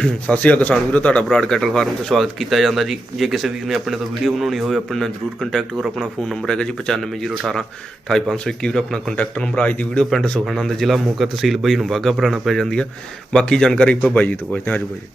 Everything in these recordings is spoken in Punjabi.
ਸਤਿ ਸ਼੍ਰੀ ਅਕਾਲ ਕਿਸਾਨ ਵੀਰੋ, ਤੁਹਾਡਾ ਬਰਾਡ ਕੈਟਲ ਫਾਰਮ ਤੇ ਸਵਾਗਤ ਕੀਤਾ ਜਾਂਦਾ ਜੀ। ਜੇ ਕਿਸੇ ਵੀਰ ਨੇ ਆਪਣੇ ਤੋਂ ਵੀਡੀਓ ਬਣਾਉਣੀ ਹੋਵੇ, ਆਪਣੇ ਨਾਲ ਜਰੂਰ ਕੰਟੈਕਟ ਕਰੋ, ਆਪਣਾ ਫੋਨ ਨੰਬਰ ਹੈਗਾ ਜੀ 95018 28521 ਵੀਰ, ਆਪਣਾ ਕੰਟੈਕਟ ਨੰਬਰ ਅੱਜ ਦੀ ਵੀਡੀਓ ਪਿੰਡ ਸੁਖਾਨੰਦ ਜ਼ਿਲ੍ਹਾ ਮੋਗਾ ਤਹਿਸੀਲ ਬਈ ਨੂੰ ਬਾਗਾ ਪੁਰਾਣਾ ਪੈ ਜਾਂਦੀ ਆ। ਬਾਕੀ ਜਾਣਕਾਰੀ ਆਪਾਂ ਬਾਈ ਜੀ ਤੋਂ ਪੁੱਛਦੇ ਹਾਂ ਅੱਜ ਬਾਈ ਜੀ।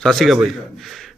ਸਤਿ ਸ਼੍ਰੀ ਅਕਾਲ ਬਾਈ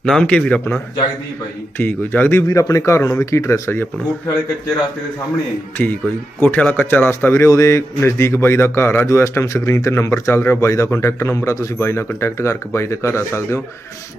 ਨਾਮ ਕੀ ਵੀਰ ਆਪਣਾ? ਜਗਦੀਪ ਆ ਜੀ। ਠੀਕ ਹੋ। ਜਗਦੀਪ ਵੀਰ ਆਪਣੇ ਘਰ ਆਉਣਾ ਵੀ ਕੀ ਐਡਰੈਸ ਹੈ ਜੀ ਆਪਣਾ? ਕੋਠੇ ਵਾਲੇ ਕੱਚੇ ਰਸਤੇ ਦੇ ਸਾਹਮਣੇ ਆ ਜੀ। ਠੀਕ ਹੋ ਜੀ। ਕੋਠੇ ਵਾਲਾ ਕੱਚਾ ਰਸਤਾ ਵੀਰੇ ਉਹਦੇ ਨਜ਼ਦੀਕ ਬਾਈ ਦਾ ਘਰ ਆ ਜੋ ਇਸ ਟਾਈਮ ਸਕਰੀਨ ਤੇ ਨੰਬਰ ਚੱਲ ਰਿਹਾ ਬਾਈ ਦਾ ਕੰਟੈਕਟ ਨੰਬਰ ਆ ਤੁਸੀਂ ਬਾਈ ਨਾਲ ਕੰਟੈਕਟ ਕਰਕੇ ਬਾਈ ਦੇ ਘਰ ਆ ਸਕਦੇ ਹੋ।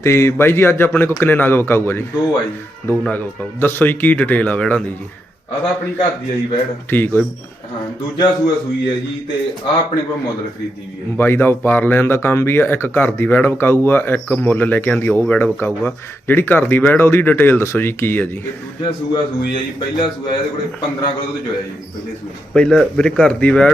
ਤੇ ਬਾਈ ਜੀ ਅੱਜ ਆਪਣੇ ਕੋਲ ਕਿੰਨੇ ਨਾਗ ਵਕਾਊ ਆ ਜੀ? ਦੋ ਆ ਜੀ। ਦੋ ਨਾਗ ਵਕਾਊ। ਦੱਸੋ ਜੀ ਕੀ ਡਿਟੇਲ ਆ ਵੜਾਂ ਦੀ ਜੀ? ਆ ਤਾਂ ਆਪਣੀ ਘਰ ਦੀ ਆ ਜੀ ਬੈੜ ਠੀਕ ਹੋ ਜੀ। ਹਾਂ ਦੂਜਾ ਸੂਆ ਸੂਈ ਹੈ ਜੀ ਤੇ ਆ ਆਪਣੇ ਕੋਲ ਮੁੱਲ ਖਰੀਦੀ ਵੀ ਹੈ। ਬਾਈ ਦਾ ਵਪਾਰ ਲੈਣ ਦਾ ਕੰਮ ਵੀ ਆ ਇੱਕ ਘਰ ਦੀ ਵੈੜ ਵਕਾਊ ਆ ਇੱਕ ਮੁੱਲ ਲੈ ਕੇ ਆਂਦੀ ਉਹ ਵੈੜ ਵਕਾਊ ਆ ਜਿਹੜੀ ਘਰ ਦੀ ਆ ਉਹਦੀ ਡਿਟੇਲ ਦੱਸੋ ਜੀ ਕੀ ਆ ਜੀ। ਤੇ ਦੂਜਾ ਸੂਆ ਸੂਈ ਹੈ ਜੀ ਪਹਿਲਾ ਸੂਆ ਇਹਦੇ ਕੋਲੇ 15 ਕਿਲੋ ਦੁੱਧ ਚੋਇਆ ਜੀ ਪਹਿਲੇ ਸੂਏ। ਪਹਿਲਾਂ ਵੀਰੇ ਘਰ ਦੀ ਵੈੜ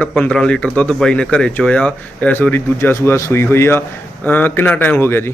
15 ਲੀਟਰ ਦੁੱਧ ਬਾਈ ਨੇ ਘਰੇ ਚੋਇਆ ਇਸ ਵਾਰੀ ਦੂਜਾ ਸੂਆ ਸੂਈ ਹੋਈ ਆ। ਕਿੰਨਾ ਟਾਈਮ ਹੋ ਗਿਆ ਜੀ?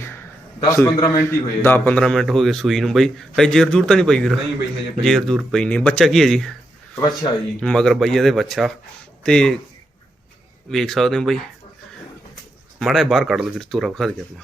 10 15 ਮਿੰਟ ਹੀ ਹੋਏ 10 15 ਮਿੰਟ ਹੋ ਗਏ ਸੂਈ ਨੂੰ ਬਈ। ਹਜੇ ਜੇਰ ਜੂਰ ਤਾਂ ਨਹੀਂ ਪਈ ਵੀਰ। ਨਹੀਂ ਬਈ ਹਜੇ ਜੇਰ ਜੂਰ ਪਈ ਨਹੀਂ। ਬੱਚਾ ਕੀ ਹੈ ਜੀ? ਅੱਛਾ ਜੀ। ਮਗਰ ਬਈ ਇਹਦੇ ਬੱਚਾ। ਤੇ ਵੇਖ ਸਕਦੇ ਹੋ ਬਈ। ਮਾੜਾ ਬਾਹਰ ਕੱਢ ਲਓ ਵੀਰ ਤੋਰਾ ਵਿਖਾ ਦੇ ਆਪਣਾ।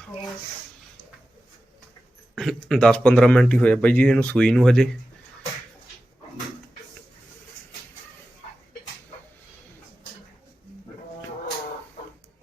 10 15 ਮਿੰਟ ਹੀ ਹੋਇਆ ਬਈ ਜੀ ਇਹਨੂੰ ਸੂਈ ਨੂੰ ਹਜੇ।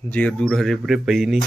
ਜੇਰ ਦੂਰ ਹਜੇ ਵੀਰੇ ਪਈ ਨਹੀਂ।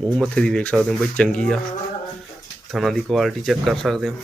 ਮੂੰਹ ਮੱਥੇ ਦੀ ਵੇਖ ਸਕਦੇ ਹੋ ਬਈ, ਚੰਗੀ ਆ। ਥਣਾ ਦੀ ਕੁਆਲਿਟੀ ਚੈੱਕ ਕਰ ਸਕਦੇ ਹੋ।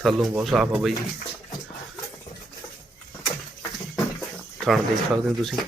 ਥੱਲੋਂ ਬਹੁਤ ਸਾਫ਼ ਆ ਬਾਈ ਜੀ। ਥਣ ਦੇਖ ਸਕਦੇ ਹੋ ਤੁਸੀਂ।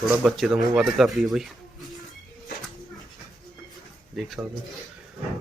ਥੋੜਾ ਬੱਚੇ ਦਾ ਮੂੰਹ ਵੱਧ ਕਰਦੀ ਹੈ ਬਈ। ਦੇਖ ਸਕਦੇ ਹੋ।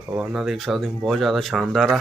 ਹਵਾਨਾ ਦੇਖ ਸਕਦੇ ਹੋ, ਬਹੁਤ ਜ਼ਿਆਦਾ ਸ਼ਾਨਦਾਰ ਆ।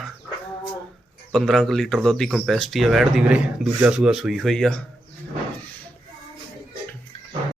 15 ਕੁ ਲੀਟਰ ਦੁੱਧ ਦੀ ਕੰਪੈਸਿਟੀ ਆ ਵੈੜ ਦੀ ਵੀਰੇ। ਦੂਜਾ ਸੂਆ ਸੂਈ ਹੋਈ ਆ।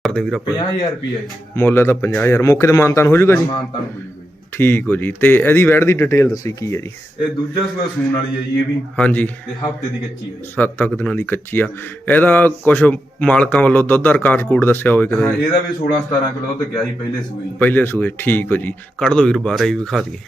ਕਰਦੇ ਵੀਰ ਆਪਾਂ। 50000 ਰੁਪਏ ਜੀ। ਮੁੱਲ ਦਾ 50000 ਮੌਕੇ ਤੇ ਮਾਨਤਾਨ ਹੋ ਜਾਊਗਾ ਜੀ? ਮਾਨਤਾ ਨੂੰ ਹੋਈ ਹੋਈ ਠੀਕ ਹੋ ਜੀ। ਤੇ ਇਹਦੀ ਵੈੜ ਦੀ ਡਿਟੇਲ ਦੱਸੀ ਕੀ ਹੈ ਜੀ? ਇਹ ਦੂਜਾ ਸੂਆ ਸੂਣ ਵਾਲੀ ਹੈ ਜੀ ਇਹ ਵੀ। ਹਾਂਜੀ। ਤੇ ਹਫ਼ਤੇ ਦੀ ਕੱਚੀ ਹੈ ਜੀ। ਸੱਤ ਤੱਕ ਦਿਨਾਂ ਦੀ ਕੱਚੀ ਆ। ਇਹਦਾ ਕੁਝ ਮਾਲਕਾਂ ਵੱਲੋਂ ਦੁੱਧ ਦਾ ਰਿਕਾਰਡ ਕੋਡ ਦੱਸਿਆ ਹੋਵੇ ਹਾਂ ਕਿਤੇ ਇਹਦਾ ਵੀ 16 17 ਕਿਲੋ ਦੁੱਧ ਗਿਆ ਜੀ ਪਹਿਲੇ ਸੂਏ ਪਹਿਲੇ ਸੂਏ ਠੀਕ ਹੋ ਜੀ। ਕੱਢ ਦੋ ਵੀਰ ਬਾਹਰ ਆਈ ਵਿਖਾ ਦਈਏ।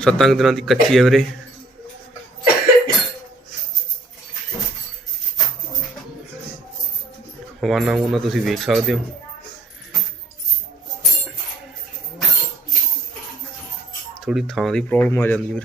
ਸੱਤਾਂ ਕੁ ਦਿਨਾਂ ਦੀ ਕੱਚੀ ਹੈ ਵੀਰੇ। ਹਵਾਨਾ ਉਹਨਾਂ ਤੁਸੀਂ ਵੇਖ ਸਕਦੇ ਹੋ। ਥੋੜੀ ਥਾਂ ਦੀ ਪ੍ਰੋਬਲਮ ਆ ਜਾਂਦੀ ਹੈ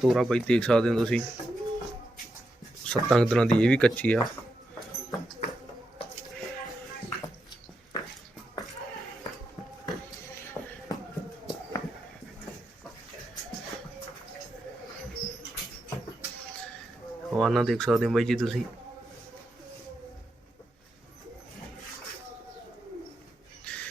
ਤੋਰਾ ਬਾਈ ਦੇਖ ਸਕਦੇ ਹੋ ਤੁਸੀਂ। ਸੱਤਾਂ ਕੁ ਦਿਨਾਂ ਦੀ ਇਹ ਵੀ ਕੱਚੀ ਆ। ਹਵਾਨਾ ਦੇਖ ਸਕਦੇ ਹੋ ਬਾਈ ਜੀ ਤੁਸੀਂ।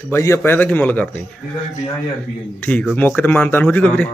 ਤੇ ਬਾਈ ਜੀ ਆਪਾਂ ਇਹਦਾ ਕੀ ਮੁੱਲ ਕਰਦੇ ਹਾਂ? ਇਹਦਾ ਵੀ 50000 ਰੁਪਏ ਜੀ। ਠੀਕ ਹੈ ਮੌਕੇ ਤੇ ਮਾਨਤਾਨ ਹੋ ਜਾਊਗਾ ਵੀਰੇ?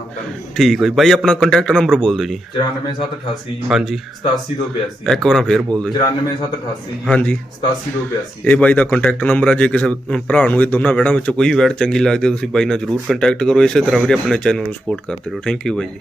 ਠੀਕ ਹੈ ਜੀ ਬਾਈ ਆਪਣਾ ਕੰਟੈਕਟ ਨੰਬਰ ਬੋਲ ਦਿਓ ਜੀ। 94788 ਜੀ। ਹਾਂਜੀ। 87282 ਇੱਕ ਵਾਰ ਫੇਰ ਬੋਲ ਦਿਓ ਜੀ। 94788 ਜੀ। ਹਾਂਜੀ। 87282 ਇਹ ਬਾਈ ਦਾ ਕੰਟੈਕਟ ਨੰਬਰ ਆ ਜੇ ਕਿਸੇ ਭਰਾ ਨੂੰ ਇਹ ਦੋਨਾਂ ਵੈੜਾਂ ਵਿੱਚੋਂ ਕੋਈ ਵੈੜ ਚੰਗੀ ਲੱਗਦੀ ਹੈ ਤੁਸੀਂ ਬਾਈ ਨਾਲ ਜਰੂਰ ਕੰਟੈਕਟ ਕਰੋ। ਇਸੇ ਤਰ੍ਹਾਂ ਵੀਰੇ ਆਪਣੇ ਚੈਨਲ ਨੂੰ ਸਪੋਰਟ ਕਰਦੇ ਰਹੋ। ਥੈਂਕ ਯੂ ਬਾਈ ਜੀ।